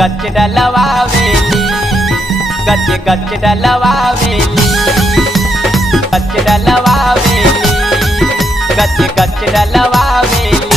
गच डलवावेली गच गच डलवावेली गच डलवावेली गच गच डलवावेली।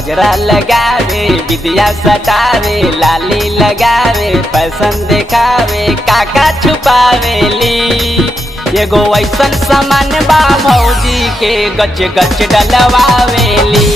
कजरा लगावे, विद्या सटावे, लाली लगावे फ़ैशन देखावे, काका छुपावे ली। एगो ऐसन सामान बा भौजी के गच गच डलवावेली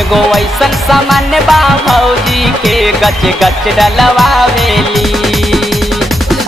एगो ऐसन सामान बा भौजी के गच गच डलवावेली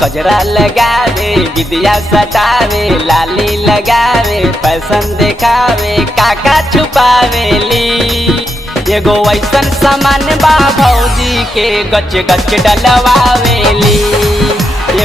कजरा लगावे, विद्या सटावे लाली लगावे फ़ैशन देखावे, काका छुपावे ली। एगो ऐसन सामान बा भौजी के गच गच डलवावेली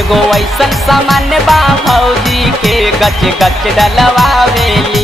एगो ऐसन सामान बा भौजी के गच गच डलवावेली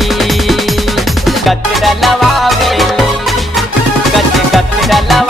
गच डलवावेली गच गच डलवावेली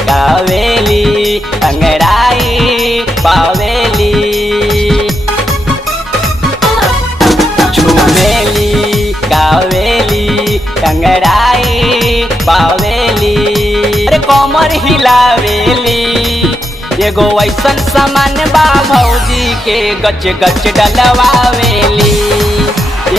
कावेली, अंगड़ाई पावेली झुमेली कावेली, अंगड़ाई पावेली अरे कोमर हिलावेली, एगो ऐसन सामान बा भौजी के गच गच डलवावेली।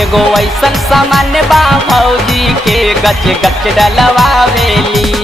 एगो ऐसन सामान बा भौजी के गच गच डलवावेली।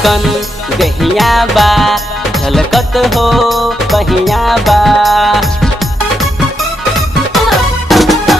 चिकन गहिया बा, झलकत हो बहिया बा।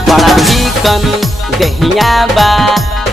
बड़ा चिकन गहिया बा,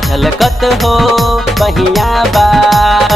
झलकत हो बहिया बा।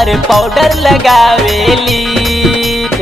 अरे पाउडर लगावेली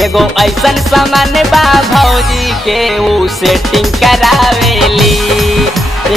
एगो ऐसन सामान बा भौजी के ऊ सेटिंग करावेली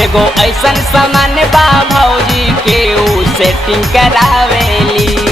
एगो ऐसन सामान बा भौजी के ऊ सेटिंग करावेली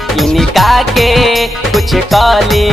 इनका के कुछ कली।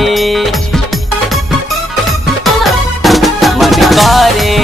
मन करे,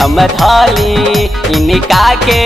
हम धली इनका के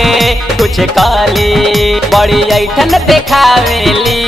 कुछ कली। बड़ी ऐठन देखावेली।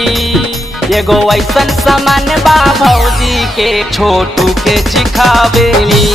एगो ऐसन सामान बा भौजी के छोटू के सिखावेली।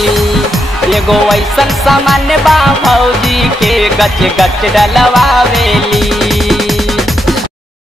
एगो ऐसन सामान बा भौजी के गच गच डलवावेली।